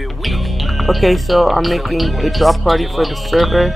Okay, so I'm making a drop party for the server.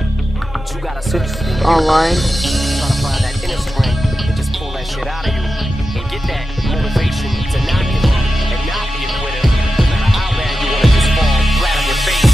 Six online. Try to find that inner strength and just pull that shit out of you. And get that motivation to not give up and not be a quitter. No matter how bad you wanna just fall flat on your face.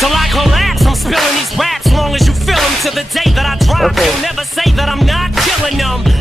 So I collapse, I'm spilling these raps long as you feel them to the day that I drop. Okay. You'll never say that I'm not killing them.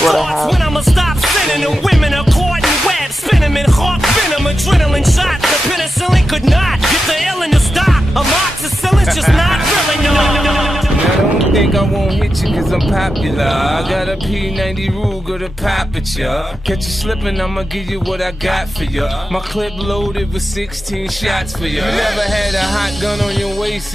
Thoughts have. when I'ma stop sending them. Women are caught in web, spin 'em in hawk venom, adrenaline shots. The penicillin could not get the illin to stop. Amoxicillin's just not really no. Now don't think I won't hit you cause I'm popular. I got a P90 Ruger to pop at ya. Catch you slipping, I'ma give you what I got for ya. My clip loaded with 16 shots for ya. You never had a hot gun on your waist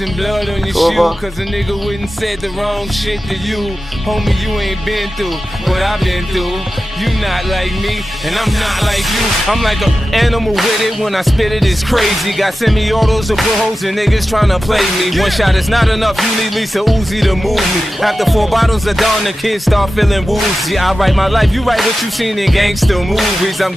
and blood on your shoe cause a nigga wouldn't said the wrong shit to you. Homie, you ain't been through what I've been through. You not like me, and I'm not like you. I'm like an animal with it when I spit it, it's crazy. Got semi-autos and put holes and niggas trying to play me. One shot is not enough, you need Lisa Uzi to move me. After four bottles of Dawn, the kids start feeling woozy. I write my life, you write what you seen in gangster movies. I'm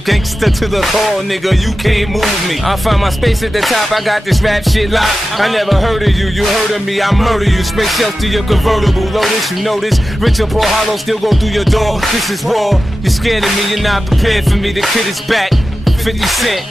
gangster to the core, nigga, you can't move me. I find my space at the top, I got this rap shit locked. I never heard of you, you heard of me, I murder you. Space shells to your convertible, Lotus, you know this. Richard Paul Hollow still go through your door. This is raw. You're scared of me, you're not prepared for me. The kid is back. 50 Cent.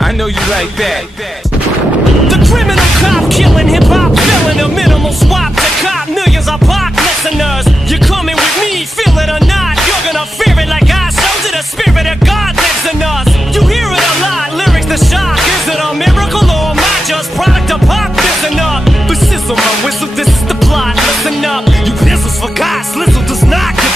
I know you like that. The criminal cop killing hip hop, filling a minimal swap to cop millions of pop listeners. You're coming with me, feel it or not. You're gonna fear it like I showed you. The spirit of God lives in us. You hear it a lot, lyrics the shock. Is it a miracle or am I just product of pop? Listen up, but sizzle my whistle. This is the plot. Listen up, you pistols for God. Slizzle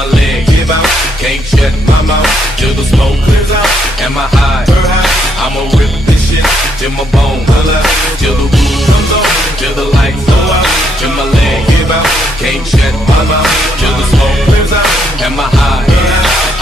my leg give out, can't shut my mouth, till the smoke clears out, am I high? I'ma rip this shit till my bone holla, till the roof comes on, till the lights go out, till my leg give out, can't shut my mouth, till the smoke clears out, am I high?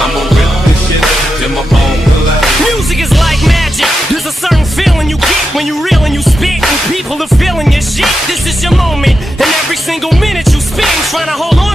I'ma rip this shit till my bone holla. Music is like magic. There's a certain feeling you get when you reel and you spit, and people are feeling your shit. This is your moment, and every single minute you spend trying to hold on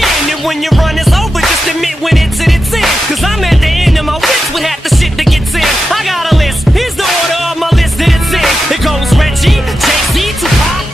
can. And when your run is over, just admit when it's at its end. Cause I'm at the end of my wits with half the shit that gets in. I got a list, here's the order of my list that it's in. It goes Reggie, Jay-Z, Tupac.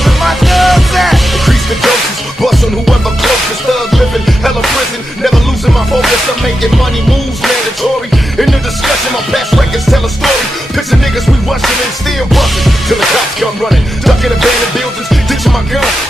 Where my thugs at? Increase the doses, bust on whoever closest. Thug living, hella prison, never losing my focus. I'm making money moves mandatory. In the discussion, my past records tell a story. Picture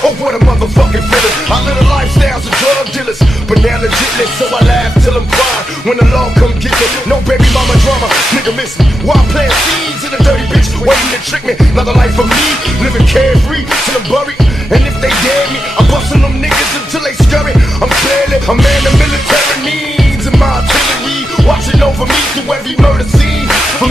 Oh, what a motherfucking feeling. I live a lifestyles of drug dealers, but now legitness, so I laugh till I'm crying. When the law come get me, no baby mama drama, nigga miss me. Why plant seeds in a dirty bitch, waiting to trick me? Another life for me, living carefree till I'm buried. And if they dare me, I'm busting them niggas until they scurry. I'm clearly a man of military needs and my artillery watching over me through every murder scene. From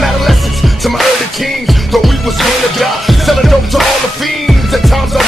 adolescence to my early teens, thought we was gonna die. Selling dope to all the fiends. At times I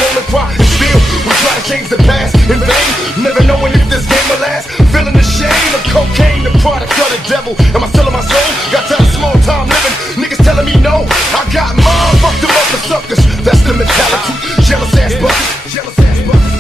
change the past in vain. Never knowing if this game will last. Feeling the shame of cocaine, the product of the devil. Am I selling my soul? Got time, small time living. Niggas telling me no. I got mine, fuck them other suckers. That's the mentality. Jealous ass buckets. Jealous ass buckets.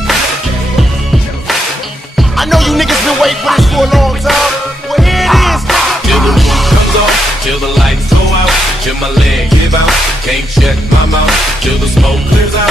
I know you niggas been waiting for this for a long time. Well, here it is. Till the roof comes off, till the lights go out, till my leg give out, can't shut my mouth, till the smoke clears out,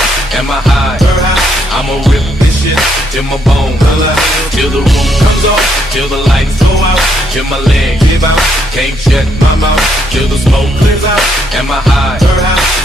till my bone holla, till the roof comes off, till the lights go out, till my leg give out, can't shut my mouth, till the smoke clears out, am I high?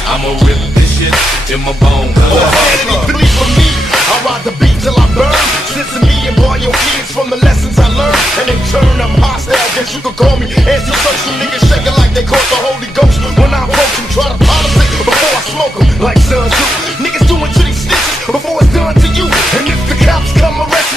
I'ma rip this shit till my bone holla. Insanity, believe for me. I ride the beat till I burn. Listen me and borrow your kids from the lessons I learned. And in turn, I'm hostile. Guess you could call me antisocial. Niggas shaking like they caught the Holy Ghost. When I approach them, try to politic before I smoke them. Like Sun Tzu. Niggas doing to these stitches before it's done to you. And if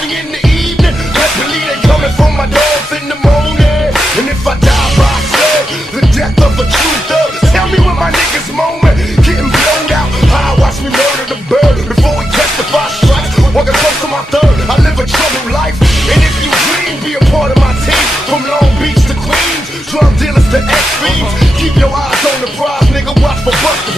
the me in the evening, believe they coming from my dogs in the morning. And if I die by slug, the death of a true thug. Tell me when my niggas moment, getting blown out. How I watch me murder the bird before we testify strikes. Walking close to my third, I live a troubled life. And if you dream, be a part of my team. From Long Beach to Queens, drug dealers to X fiends. Keep your eyes on the prize. Nigga. Watch for busters,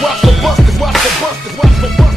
watch for busters, watch for busters, watch for busters.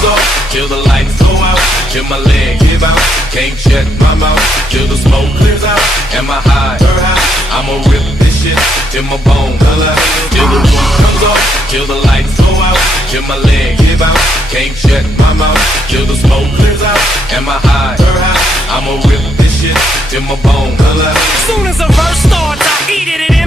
Comes off, till the lights go out, till my leg give out, can't shut my mouth, till the smoke clears out, and my high, high, I'ma rip this shit till my bone color, till the roof comes off, till the lights go out, till my leg give out, can't shut my mouth, till the smoke clears out, and my high, high, I'ma rip this shit till my bone color. Soon as a verse starts, I eat it.